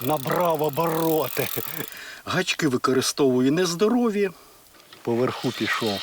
набрав обороти. Гачки використовую нездорові. Поверху пішов.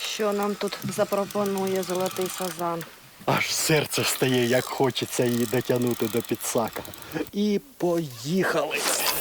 Що нам тут запропонує золотий сазан? Аж серце стає, як хочеться її дотягнути до підсака. І поїхали. Поїхали.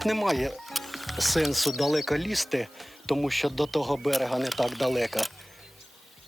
Тут немає сенсу далеко лізти, тому що до того берега не так далеко.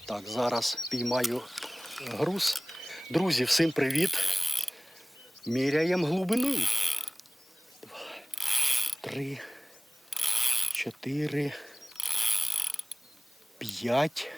Так, зараз піймаю груз. Друзі, всім привіт. Міряємо глибину. Два, три, чотири, п'ять.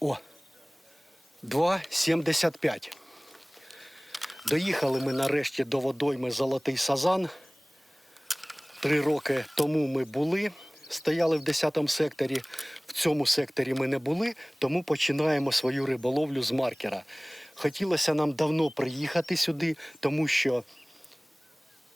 О, 2,75. Доїхали ми нарешті до водойми Золотий Сазан. Три роки тому ми були, стояли в 10 секторі. В цьому секторі ми не були, тому починаємо свою риболовлю з маркера. Хотілося нам давно приїхати сюди, тому що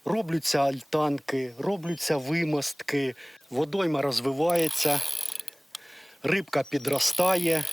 робляться альтанки, робляться вимостки, водойма розвивається, рибка підростає.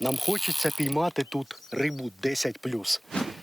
Нам хочеться піймати тут рибу 10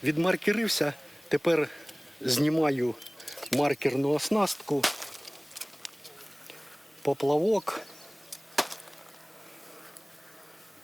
Відмаркерився, тепер знімаю маркерну оснастку, поплавок,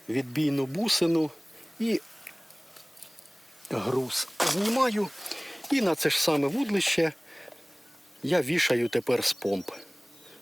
відбійну бусину і груз. Знімаю і на це ж саме вудлище я вішаю тепер з помп.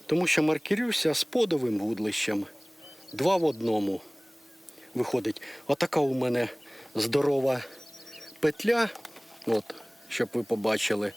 Тому що маркерюся з подовим вудлищем. Два в одному виходить. Отака у мене здорова петля, от, щоб ви побачили.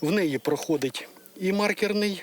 В неї проходить і маркерний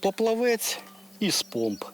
поплавець, і спомп.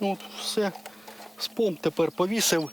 От, все. Спомп тепер повісив,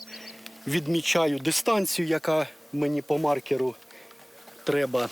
відмічаю дистанцію, яка мені по маркеру треба.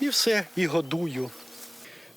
І все, і годую.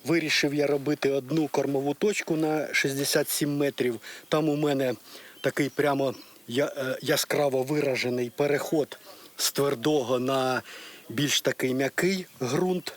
Вирішив я робити одну кормову точку на 67 метрів. Там у мене такий прямо е, яскраво виражений переход з твердого на більш такий м'який ґрунт.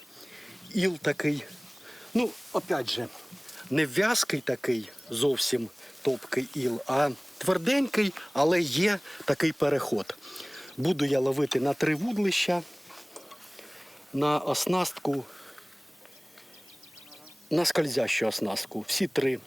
Іл такий. Ну, опять же, не в'язкий такий зовсім топкий іл, а тверденький, але є такий переход. Буду я ловити на три вудлища, на оснастку на скользящу оснастку. Всі три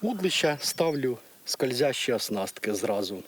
вудлища ставлю скользящі оснастки зразу.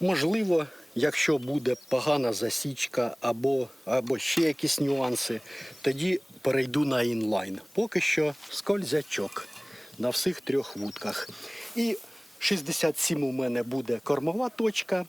Можливо, якщо буде погана засічка або, або ще якісь нюанси, тоді перейду на інлайн. Поки що скользячок на всіх трьох вудках. І 67 у мене буде кормова точка.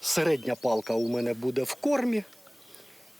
Середня палка у мене буде в кормі,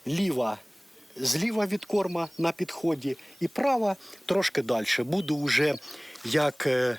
ліва зліва від корма на підході і права трошки далі. Буду вже як е,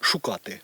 шукати.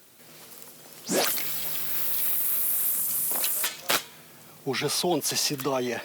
Уже сонце сідає.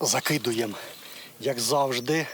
Закидуємо. Як завжди,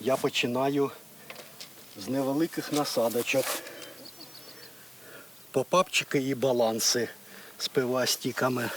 я починаю з невеликих насадочок. Попапчики і баланси з пивастіками.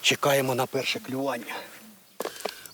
Чекаємо на перше клювання.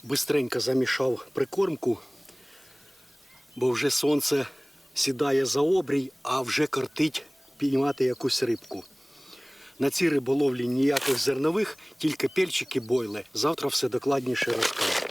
Бистренько замішав прикормку, бо вже сонце сідає за обрій, а вже кортить піймати якусь рибку. На цій риболовлі ніяких зернових, тільки пельчики бойли. Завтра все докладніше розкажу.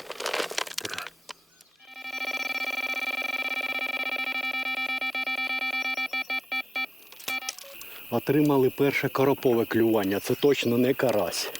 Отримали перше коропове клювання. Це точно не карась.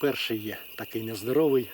Перший є такий нездоровий,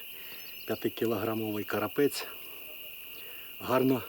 5-кілограмовий карапець. Гарно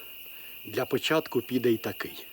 для початку піде і такий.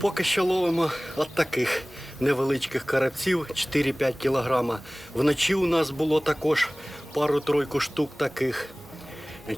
Поки що ловимо от таких невеличких карапців 4-5 кілограма. Вночі у нас було також пару-тройку штук таких.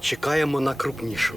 Чекаємо на крупнішу.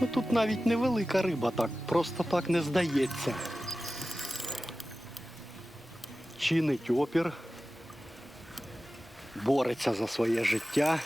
Ну тут навіть невелика риба, так просто так не здається. Чинить опір, бореться за своє життя,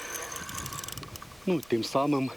ну тим самим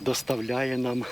доставляє нам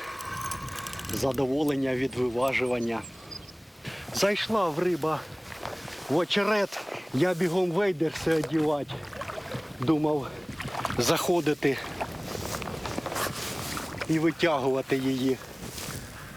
задоволення від виважування. Зайшла в риба в очерет, я бігом вейдерси одівати. Думав заходити і витягувати її.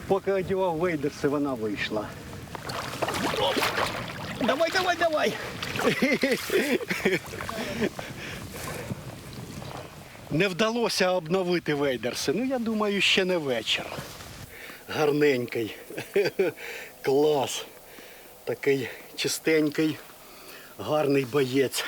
Поки одягав вейдерси, вона вийшла. Оп! Давай, давай, давай. Не вдалося обновити вейдерси. Ну, я думаю, ще не вечір. Гарненький. Клас. Такий чистенький, гарний боєць.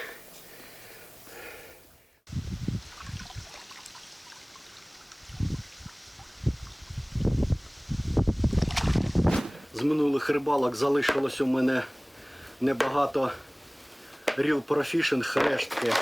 З минулих рибалок залишилось у мене небагато Real Profishing рештки,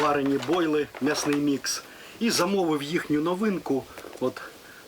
варені бойли, м'ясний мікс. І замовив їхню новинку, от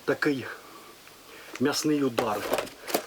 такий м'ясний удар.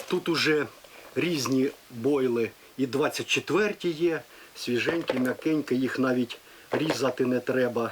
Тут уже різні бойли. І 24 ті є, свіженькі, м'якенькі, їх навіть різати не треба.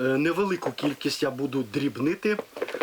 Е, Невелику кількість я буду дрібнити.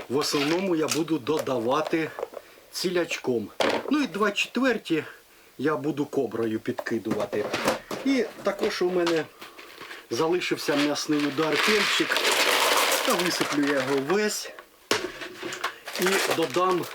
В основному я буду додавати цілячком. Ну і 24 ті я буду коброю підкидувати. І також у мене залишився м'ясний удар перчик. Висиплю я його весь і додам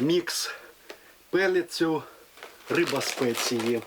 мікс пелецю, риба спеції.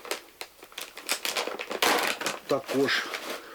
Також.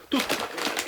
Тут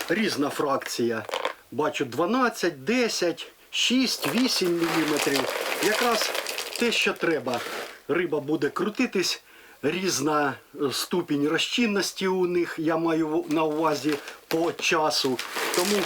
різна фракція. Бачу 12, 10, 6, 8 мм. Якраз те, що треба. Риба буде крутитись, різна е, ступінь розчинності у них, я маю на увазі по часу. Тому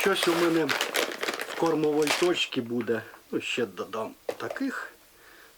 щось у мене в кормовій точці буде. Ну, ще додам таких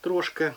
трошки.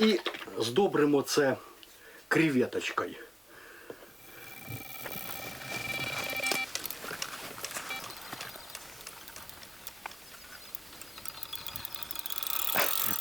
І здобримо це креветочкою.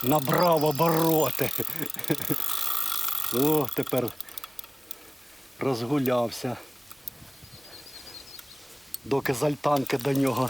Набрав обороти. О, тепер розгулявся. Доки з альтанки до нього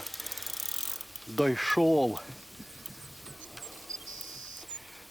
дійшов.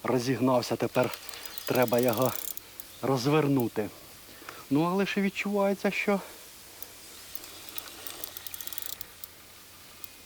Розігнався, тепер треба його розвернути. Ну, але ж відчувається, що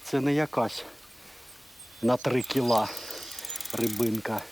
це не якась на три кіла рибинка.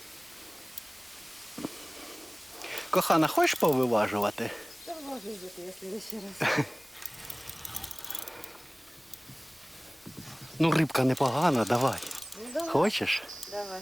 Кохана, хочеш повиважувати? Та бути, якщо ще раз. Ну, рибка непогана, давай. Ну, давай. Хочеш? Давай.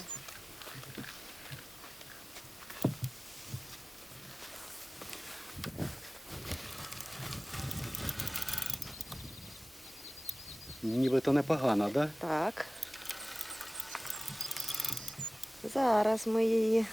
Нібито непогана, да? Так. Зараз ми її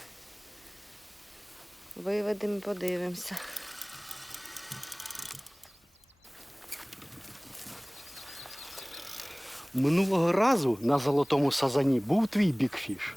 виведемо і подивимося. Минулого разу на золотому сазані був твій бікфіш.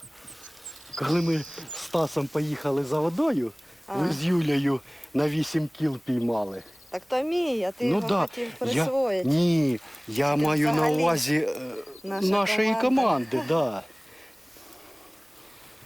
Коли ми з Стасом поїхали за водою, А. ви з Юлею на 8 кіл піймали. Так то мій, а ти його хотів Ну я, ні, я Ти маю на взагалі увазі е, наша нашої команди, да.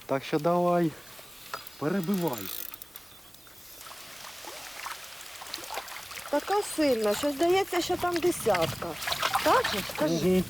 Так що давай, перебивай. така сильна, що здається, що там десятка. Так же? Скажи.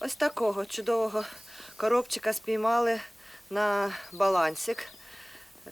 Ось такого чудового коробчика спіймали на балансик.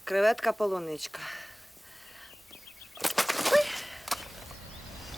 Креветка полуничка.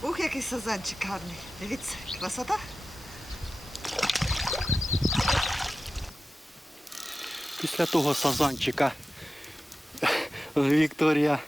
Ух, який сазанчик гарний. Дивіться, красота. Після того сазанчика Вікторія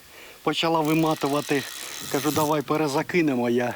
почала виматувати. Кажу, давай перезакинемо, я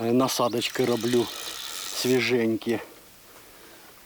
е, насадочки роблю свіженькі.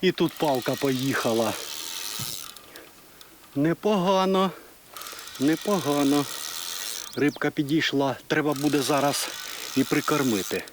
І тут палка поїхала. Непогано, непогано. Рибка підійшла. Треба буде зараз і прикормити.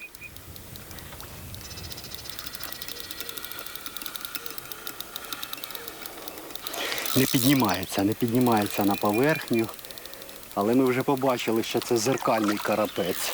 не піднімається, не піднімається на поверхню. Але ми вже побачили, що це зеркальний карапець.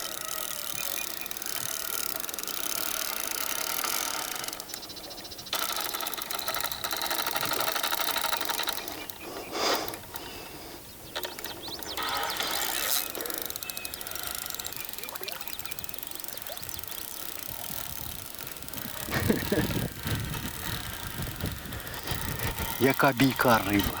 Яка бійка риба.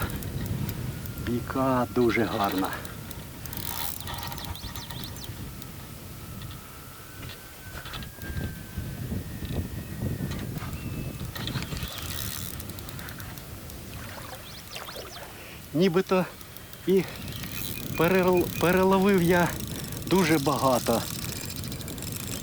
Бійка дуже гарна. Нібито і переловив я дуже багато.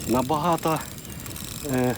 Набагато е,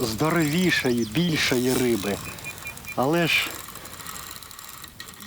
здоровішої, більшої риби. Але ж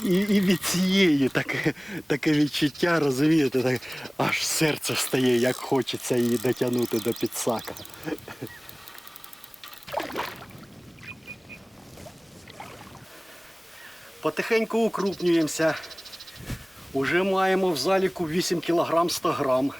і, і від цієї таке, таке відчуття, розумієте, так, аж серце стає, як хочеться її дотягнути до підсака. Потихеньку укрупнюємося. Уже маємо в заліку 8 кг 100 грам.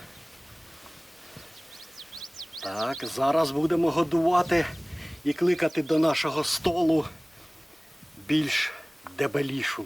Так, зараз будемо годувати і кликати до нашого столу більш дебелішу.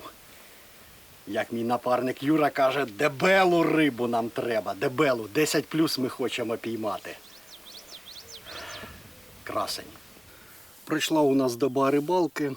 Як мій напарник Юра каже, дебелу рибу нам треба. Дебелу. 10 плюс ми хочемо піймати. Красень. Прийшла у нас доба рибалки.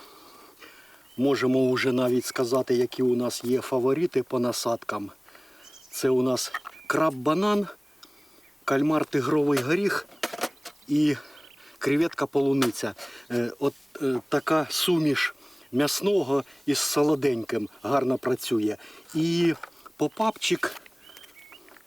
Можемо вже навіть сказати, які у нас є фаворити по насадкам. Це у нас краб-банан, кальмар тигровий горіх і креветка полуниця. Е, От е, така суміш м'ясного із солоденьким гарно працює. І попапчик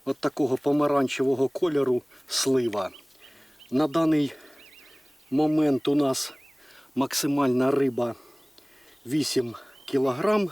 от такого помаранчевого кольору слива. На даний момент у нас максимальна риба 8 кілограм.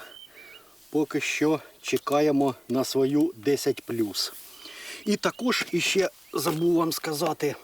Поки що чекаємо на свою 10 І також іще забув вам сказати,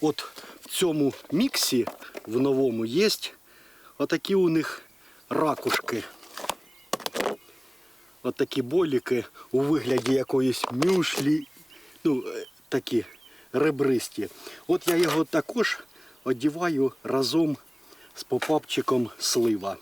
от цьому міксі в новому є отакі у них ракушки. Отакі боліки у вигляді якоїсь мюшлі, ну, е, такі ребристі. От я його також одіваю разом з попапчиком слива.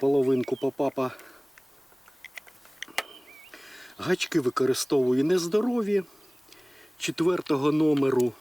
Половинку попапа. Гачки використовую нездорові. Четвертого номеру.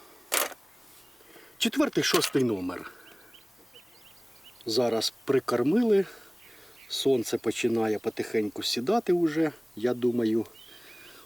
Четвертий, шостий номер. Зараз прикормили. Сонце починає потихеньку сідати вже, я думаю.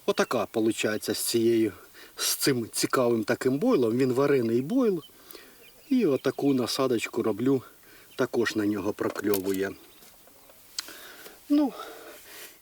Отака виходить з цією, з цим цікавим таким бойлом. Він варений бойл. І отаку насадочку роблю, також на нього прокльовує. Ну,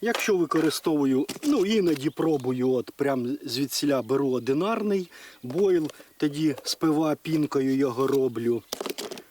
якщо використовую, ну іноді пробую, от прям звідсіля беру одинарний бойл, тоді з ПВА пінкою його роблю.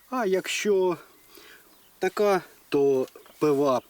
А якщо така, то ПВА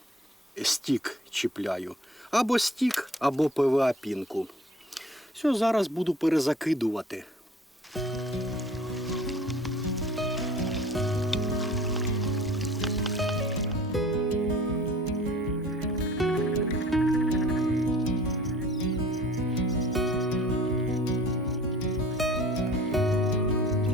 стік чіпляю. Або стік, або ПВА пінку. Все, зараз буду перезакидувати.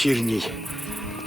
Вечірній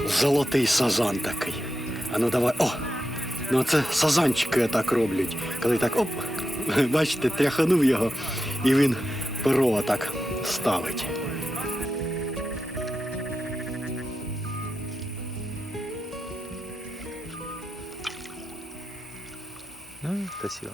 золотий сазан такий. А ну давай. О! Ну це сазанчики так роблять. Коли так оп, бачите, тряханув його, і він перо так ставить. Ну, красиво.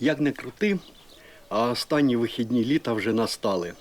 Як не крути, а останні вихідні літа вже настали.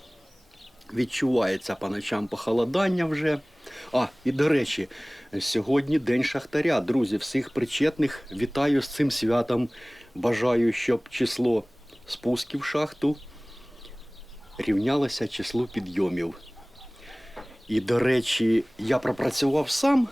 Відчувається по ночам похолодання вже. А, і до речі, сьогодні День Шахтаря. Друзі, всіх причетних вітаю з цим святом. Бажаю, щоб число спусків в шахту рівнялося числу підйомів. І, до речі, я пропрацював сам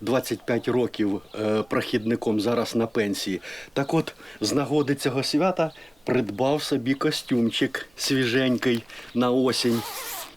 25 років е, прохідником зараз на пенсії. Так от, з нагоди цього свята придбав собі костюмчик свіженький на осінь.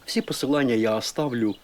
Всі посилання я оставлю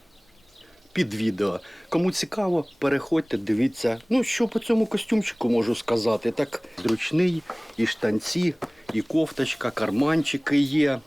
під відео. Кому цікаво, переходьте, дивіться. Ну, що по цьому костюмчику можу сказати? Так, зручний, і штанці, і кофточка, карманчики є.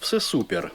Все супер.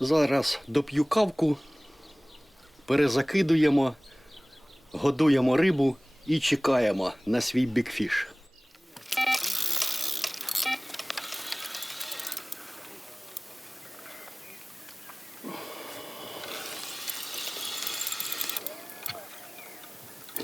Зараз доп'ю кавку, перезакидуємо, годуємо рибу і чекаємо на свій бікфіш.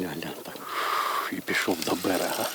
Ля-ля, так. І пішов до берега.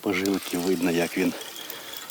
По жилки видно, як він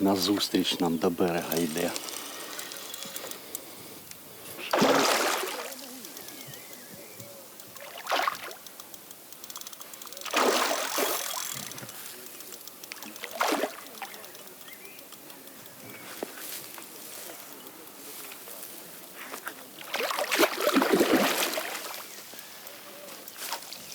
назустріч нам до берега йде.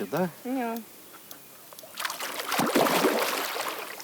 Не так? Да? Ні.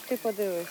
Ти подивись.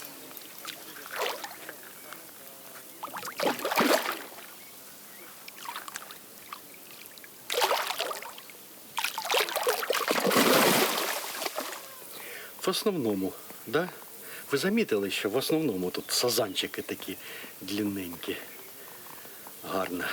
В основному, да? Ви замітили, що в основному тут сазанчики такі длинненькі. Гарна.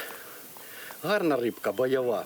Гарна рибка, бойова.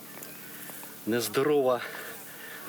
Нездорова,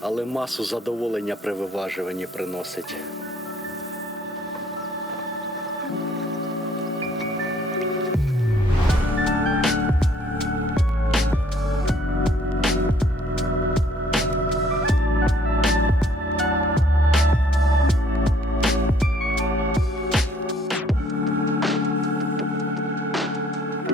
але масу задоволення при виважуванні приносить.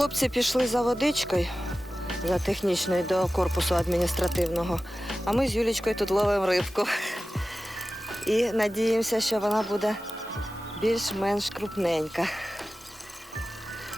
Хлопці пішли за водичкою, за технічною до корпусу адміністративного, а ми з Юлічкою тут ловимо рибку. І надіємося, що вона буде більш-менш крупненька.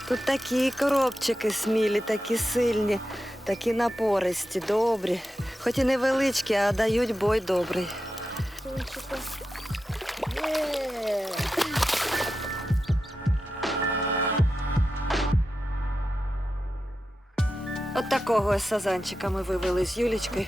Тут такі коробчики смілі, такі сильні, такі напористі, добрі. Хоч і невеличкі, а дають бой добрий. Є! От такого сазанчика ми вивели з Юлічкою.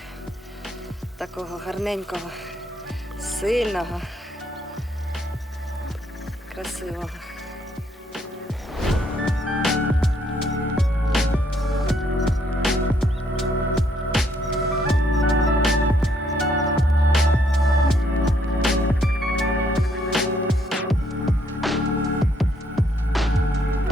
Такого гарненького, сильного, красивого.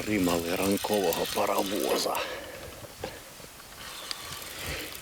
Затримали ранкового паровоза.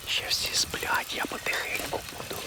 Ще всі сплять, я потихеньку буду.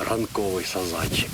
Ранковий сазанчик.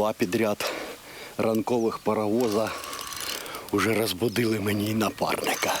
Два підряд ранкових паровоза уже розбудили мені напарника.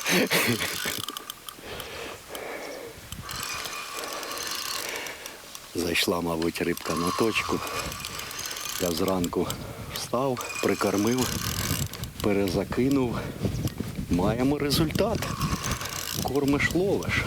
Зайшла, мабуть, рибка на точку. Я зранку встав, прикормив, перезакинув. Маємо результат. Кормиш ловиш.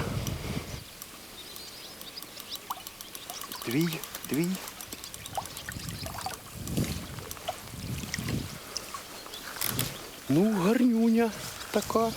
Твій, твій. Ну, гарнюня така.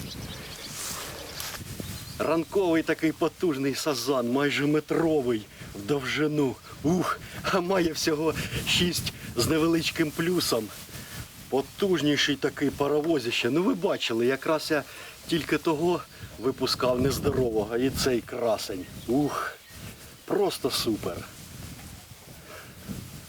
Ранковий такий потужний сазан, майже метровий в довжину. Ух, а має всього шість з невеличким плюсом. Потужніший такий паровозище. Ну ви бачили, якраз я тільки того випускав нездорового і цей красень. Ух, просто супер.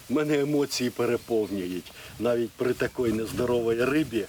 Мене емоції переповнюють навіть при такій нездоровій рибі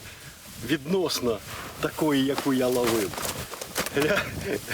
відносно такої, яку я ловив. Гля,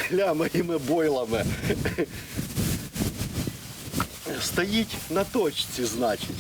гля моїми бойлами. Стоїть на точці, значить.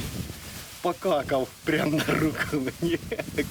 Покакав прямо на руку мені.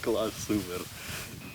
Клас, супер.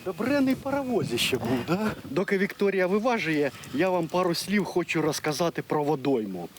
Добрений паровозище був, да? Доки Вікторія виважує, я вам пару слів хочу розказати про водойму.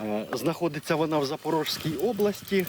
Е, Знаходиться вона в Запорізькій області,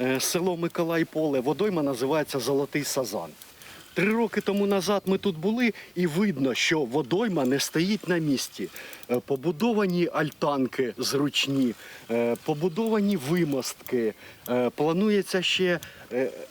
е, село Миколай Поле. Водойма називається Золотий Сазан. Три роки тому назад ми тут були, і видно, що водойма не стоїть на місці. Е, Побудовані альтанки зручні, е, побудовані вимостки, е, планується ще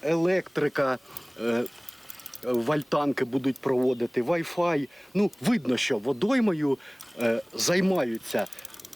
електрика. е, в альтанки будуть проводити, Wi-Fi. Ну, видно, що водоймою займаються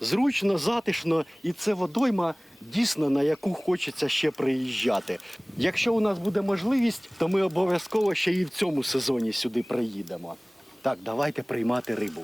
зручно, затишно, і це водойма дійсно на яку хочеться ще приїжджати. Якщо у нас буде можливість, то ми обов'язково ще і в цьому сезоні сюди приїдемо. Так, давайте приймати рибу.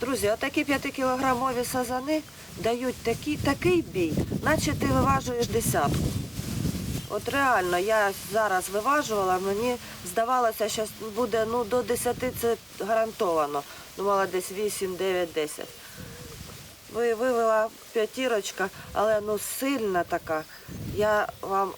Друзі, отакі 5-кілограмові сазани дають такі, такий бій, наче ти виважуєш десятку. От реально, я зараз виважувала, мені здавалося, що буде ну, до 10 це гарантовано. Думала десь 8, 9, 10. Ви вивела п'ятірочка, але ну сильна така. Я вам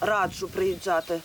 раджу приїжджати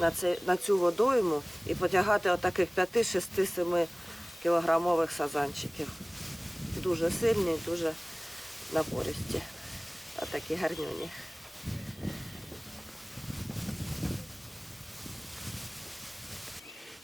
на, це, на цю водойму і потягати отаких 5, 6, 7 кілограмових сазанчиків. Дуже сильні, дуже напористі. Отакі гарнюні.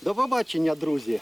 До побачення, друзі.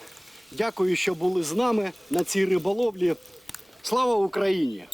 Дякую, що були з нами на цій риболовлі. Слава Україні!